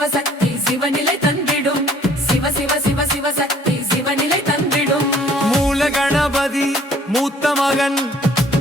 சிவசக்தி சிவநிலை தந்திடும். சிவ சிவ சிவ சிவசக்தி சிவநிலை தந்திடும். மூல மூத்த மகன்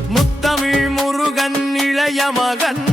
முத்தமிழ் முருகன் இளைய மகன்.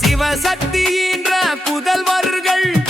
சிவசக்தியின்ற புதல்வர்கள்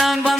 nang bang